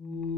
Mm-hmm.